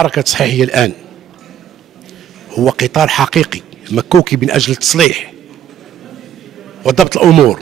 الحركة الصحيحية الآن. هو قطار حقيقي مكوكي من أجل التصليح وضبط الأمور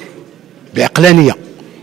بعقلانية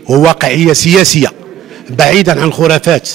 وواقعية سياسية بعيدا عن الخرافات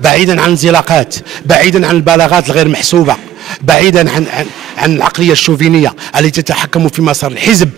بعيدا عن الانزلاقات بعيدا عن البلاغات الغير محسوبة بعيدا عن عن, عن العقلية الشوفينية التي تتحكم في مسار الحزب.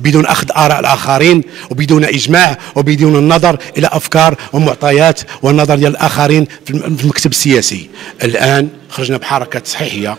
بدون أخذ آراء الآخرين وبدون إجماع وبدون النظر إلى أفكار ومعطيات والنظر ديال الآخرين في المكتب السياسي. الآن خرجنا بحركة تصحيحيه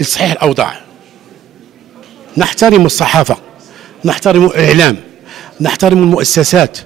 لتصحيح الأوضاع. نحترم الصحافة نحترم الإعلام نحترم المؤسسات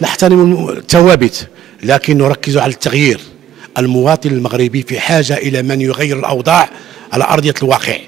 نحترم الثوابت لكن نركز على التغيير. المواطن المغربي في حاجة إلى من يغير الأوضاع على أرضية الواقع.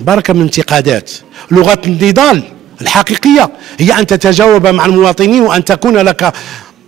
بركة من انتقادات. لغة النضال الحقيقية هي أن تتجاوب مع المواطنين وأن تكون لك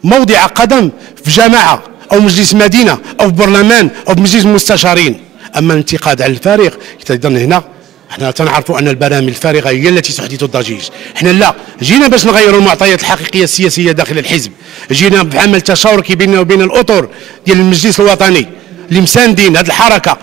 موضع قدم في جماعة أو مجلس مدينة أو برلمان أو مجلس المستشارين أما الانتقاد على الفارغ تظن هنا إحنا تنعرفوا أن البرامج الفارغة هي التي تحدث الضجيج. إحنا لا جينا باش نغيروا المعطيات الحقيقية السياسية داخل الحزب. جينا بعمل تشاوركي بيننا وبين الأطر ديال المجلس الوطني. اللي مساندين هذه الحركة.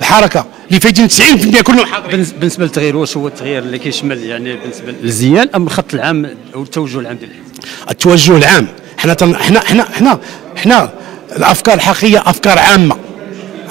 الحركة اللي فايتين 90% كلهم حاضرين بالنسبة للتغيير واش هو التغيير اللي كيشمل يعني بالنسبة للزيان أم الخط العام أو التوجه العام ديال الحزب التوجه العام. إحنا تن... إحنا إحنا إحنا إحنا الأفكار الحقيقية أفكار عامة.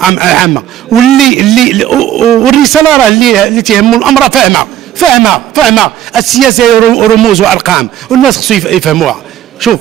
عامة. واللي اللي والرسالة راه اللي اللي تهم الأمر فاهمة. فاهمة. فاهمة. السياسة رموز وأرقام. والناس خصو يفهموها. شوف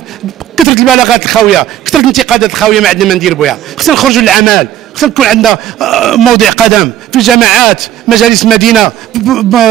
كثرة البلاغات الخاوية كثرة الانتقادات الخاوية ما عندنا ما ندير بها خصنا نخرجوا للعمل خصنا تكون عندنا آه، موضع قدم في الجماعات مجالس مدينة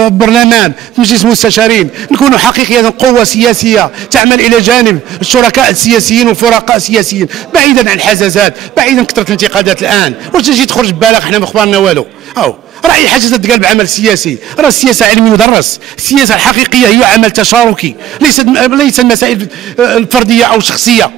برلمان مجلس مستشارين. نكونوا حقيقية قوة سياسية تعمل إلى جانب الشركاء السياسيين والفرقاء السياسيين. بعيدا عن الحزازات بعيدا كثرة الانتقادات الآن. واش تجي تخرج ببالغ؟ إحنا ما أخبارنا والو. أو راه اي حاجة تتقال بعمل سياسي. راه السياسة علم يدرس السياسة الحقيقية هي عمل تشاركي. ليست ليس المسائل الفردية أو الشخصيه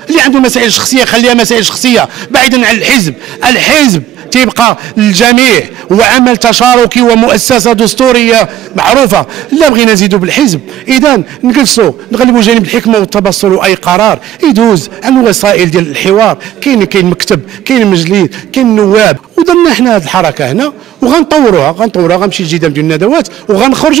اللي عنده مسائل شخصية خليها مسائل شخصية. بعيدا عن الحزب. الحزب تيبقى للجميع وعمل تشاركي ومؤسسة دستورية معروفة. لا بغينا نزيدوا بالحزب. اذا نجلسوا نغلبوا جانب الحكمة والتبصر وأي قرار. يدوز عن وسائل ديال الحوار. كاين كاين مكتب كاين مجلس كاين نواب. ودرنا إحنا هذه الحركة هنا وغنطوروها غنطوروها غنمشي لجدال ديال الندوات وغنخرج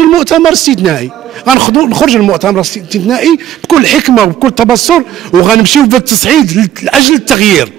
المؤتمر الاستثنائي غنخرج المؤتمر الاستثنائي بكل حكمة وبكل تبصر وغنمشيو بالتصعيد لأجل التغيير.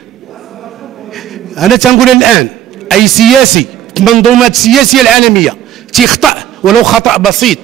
أنا تنقول الآن أي سياسي المنظومات السياسيه العالمية تيخطأ ولو خطأ بسيط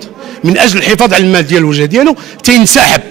من أجل الحفاظ على المال ديال الوجه ديالو تينسحب.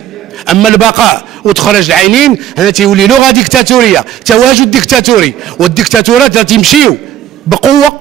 أما البقاء وتخرج العينين هنا تيولي لغة ديكتاتورية تواجد ديكتاتوري والديكتاتورات تيمشيو بقوة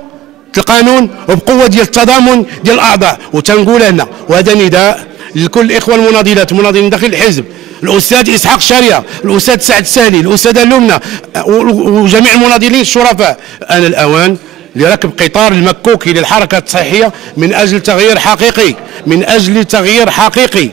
القانون وبقوة ديال التضامن ديال الأعضاء. وتنقول هنا وهذا نداء لكل الاخوه المناضلات المناضلين داخل الحزب. الأستاذ إسحاق شارية الأستاذ سعد السهلي الأستاذة لمنى وجميع المناضلين الشرفاء. ان الاوان لركب قطار المكوكي للحركة الصحية من أجل تغيير حقيقي من أجل تغيير حقيقي.